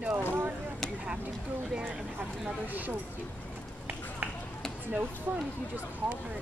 No, you have to go there and have your mother show you. It's no fun if you just call her.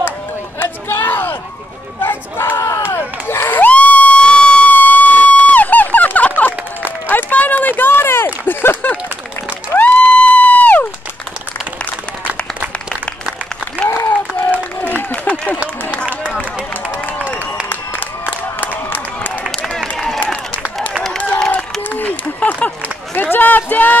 Job, Dad!